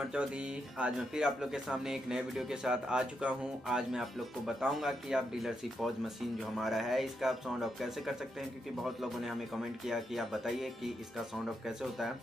कुमार चौधरी, आज मैं फिर आप लोग के सामने एक नए वीडियो के साथ आ चुका हूँ। आज मैं आप लोग को बताऊँगा कि आप डीलरशिप पॉज मशीन जो हमारा है, इसका आप साउंड ऑफ़ कैसे कर सकते हैं? क्योंकि बहुत लोगों ने हमें कमेंट किया कि आप बताइए कि इसका साउंड ऑफ़ कैसे होता है।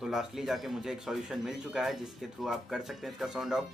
तो लास्टली जाके मुझे एक सोल्यूशन मिल चुका है, जिसके थ्रू आप कर सकते हैं इसका साउंड ऑफ़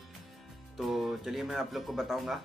तो चलिए मैं आप लोग को बताऊँगा।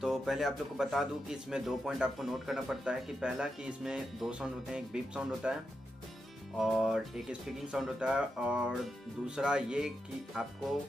तो पहले आप लोग को बता दूँ कि इसमें दो पॉइंट आपको नोट करना पड़ता है कि पहला कि इसमें दो साउंड होते हैं, एक बीप साउंड होता है। और एक स्पीकिंग साउंड होता है और दूसरा ये कि आपको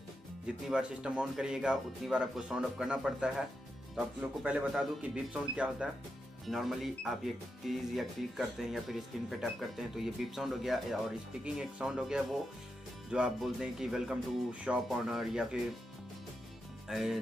जितनी बार सिस्टम ऑन करिएगा, उतनी बार आपको साउंड ऑफ़ करना पड़ता है। तो आप लोग को पहले बता दूँ कि बीप साउंड क्या होता है। नॉर्मली आप ये कीज या क्लिक करते हैं या फिर स्क्रीन पे टैप करते हैं तो ये बीप साउंड हो गया और स्पीकिंग एक साउंड हो गया वो, जो आप बोलते हैं कि वेलकम टू शॉप ऑनर या फिर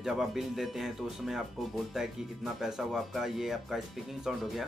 जब आप बिल देते हैं तो उसमें आपको बोलता है कि इतना पैसा हुआ आपका, ये आपका स्पीकिंग साउंड हो गया।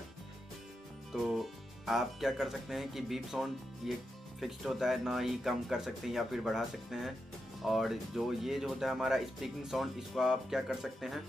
तो आप क्या कर सकते हैं कि बीप साउंड ये फिक्स्ड होता है, ना ही कम कर सकते हैं या फिर बढ़ा सकते हैं। और जो ये जो होता है हमारा स्पीकिंग साउंड इसको आप क्या कर सकते हैं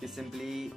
कि सिंपली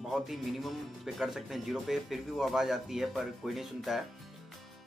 बहुत ही मिनिमम पे कर सकते हैं ज़ीरो पे, फिर भी वो आवाज़ आती है, पर कोई नहीं सुनता है।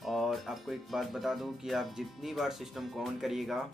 और आपको एक बात बता दूँ कि आप जितनी बार सिस्टम को ऑन करिएगा,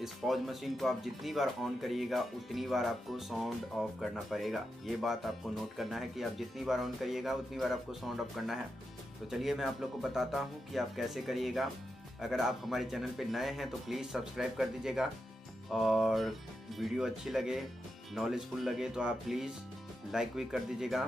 इस पॉज मशीन को आप जितनी बार ऑन करिएगा, उतनी बार आपको साउंड ऑफ़ करना पड़ेगा। ये बात आपको नोट करना है कि आप जितनी बार ऑन करिएगा, उतनी बार आपको साउंड ऑफ़ करना है। तो चलिए मैं आप लोग को बताता हूँ कि आप कैसे करिएगा। अगर आप हमारे चैनल पर नए हैं तो प्लीज़ सब्सक्राइब कर दीजिएगा। और वीडियो अच्छी लगे नॉलेजफुल लगे तो आप प्लीज़ लाइक भी कर दीजिएगा।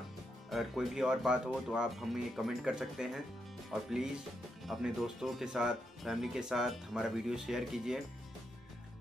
अगर कोई भी और बात हो तो आप हमें कमेंट कर सकते हैं। और प्लीज़ अपने दोस्तों के साथ फैमिली के साथ हमारा वीडियो शेयर कीजिए।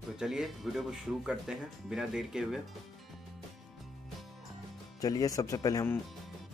तो चलिए वीडियो को शुरू करते हैं बिना देर के हुए। चलिए सबसे पहले हम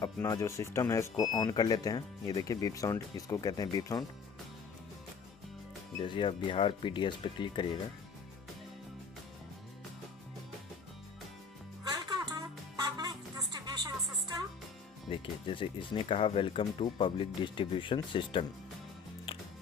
अपना जो सिस्टम है इसको ऑन कर लेते हैं। ये देखिए बीप साउंड इसको कहते हैं बीप साउंड जैसे आप बिहार पीडीएस पे क्लिक करिएगा। देखिए जैसे इसने कहा welcome to public distribution system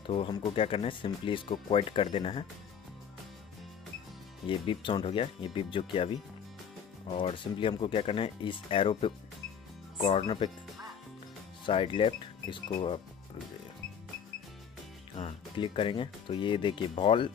तो हमको क्या करना है? सिंपली इसको क्वाइट कर देना है। ये बीप साउंड हो गया। ये बीप जो किया अभी। और सिंपली हमको क्या करना है? इस एरो पे कॉर्नर पे साइड लेफ़्ट इसको आप हाँ क्लिक करेंगे। तो ये देखिए वॉल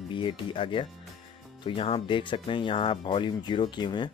बी ए टी आ गया। तो यहाँ आप देख सकते हैं, यहाँ वॉल्यूम ज़ीरो किए हुए हैं।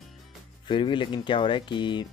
फिर भी लेकिन क्या हो रहा है कि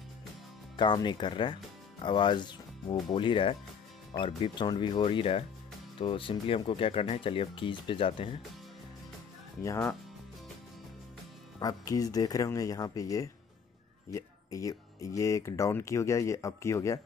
काम नहीं कर रहा है। आवाज़ वो बोल ही रहा है और बिप साउंड भी हो ही रहा है। तो सिंपली हमको क्या करना है, चलिए अब कीज़ पे जाते हैं। यहाँ आप कीज़ देख रहे होंगे, यहाँ पे ये ये ये ये एक डाउन की हो गया, ये अप की हो गया।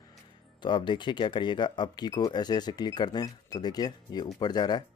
तो आप देखिए क्या करिएगा अप की को ऐसे ऐसे क्लिक कर दें। तो देखिए, ये ऊपर जा रहा है।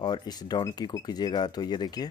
और इस डाउन की को कीजिएगा तो ये देखिए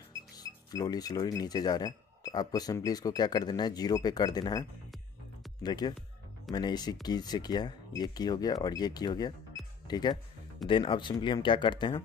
स्लोली स्लोली नीचे जा रहा है। तो आपको सिंपली इसको क्या कर देना है ज़ीरो पे कर देना है। देखिए, मैंने इसी की से किया ये की हो गया और ये की हो गया। ठीक है? देन अब सिंपली हम क्या करते हैं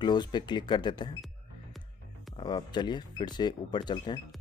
क्लोज पे क्लिक कर देते हैं। अब आप चलिए, फिर से ऊपर चलते हैं।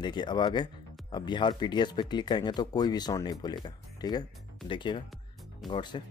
देखिए, अब आगे। अब बिहार पी पे क्लिक करेंगे तो कोई भी साउंड नहीं बोलेगा, ठीक है? देखिएगा, गौर से।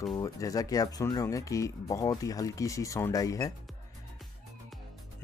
तो जैसा कि आप सुन रहे होंगे कि बहुत ही हल्की सी साउंड आई है।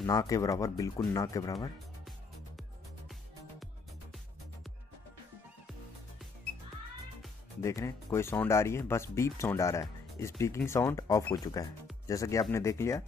ना के बराबर, बिल्कुल ना के बराबर। देख रहे हैं, कोई साउंड आ रही है, बस बीप साउंड आ रहा है। स्पीकिंग साउंड ऑफ़ हो चुका है। जैसा कि आपने देख लिया,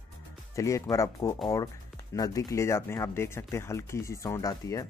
चलिए एक बार आपको और नज़दीक ले जाते हैं। आप देख सकते हैं, हल्की सी साउंड आती है।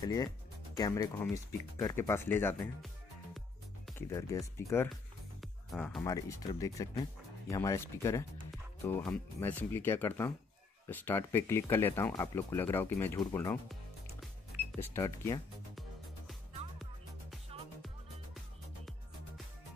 चलिए, कैमरे को हम स्पीकर के पास ले जाते हैं। किधर गया स्पीकर हाँ हमारे इस तरफ़ देख सकते हैं। ये हमारा स्पीकर है। तो हम, मैं सिंपली क्या करता हूँ स्टार्ट पे क्लिक कर लेता हूँ। आप लोग को लग रहा हो कि मैं झूठ बोल रहा हूँ। स्टार्ट किया।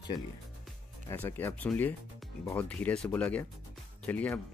चलिए ऐसा कि आप सुन लिए बहुत धीरे से बोला गया। चलिए अब।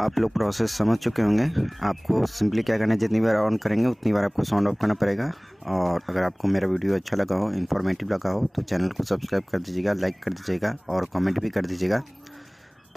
आप लोग प्रोसेस समझ चुके होंगे। आपको सिंपली क्या करना है जितनी बार ऑन करेंगे उतनी बार आपको साउंड ऑफ़ करना पड़ेगा। और अगर आपको मेरा वीडियो अच्छा लगा हो इन्फॉर्मेटिव लगा हो तो चैनल को सब्सक्राइब कर दीजिएगा लाइक कर दीजिएगा और कमेंट भी कर दीजिएगा।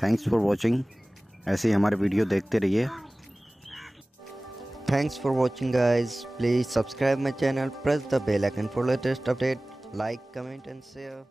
थैंक्स फॉर वॉचिंग ऐसे ही हमारे वीडियो देखते रहिए। Thanks for watching guys. Please subscribe my channel, press the bell icon for latest update. Like, comment and share.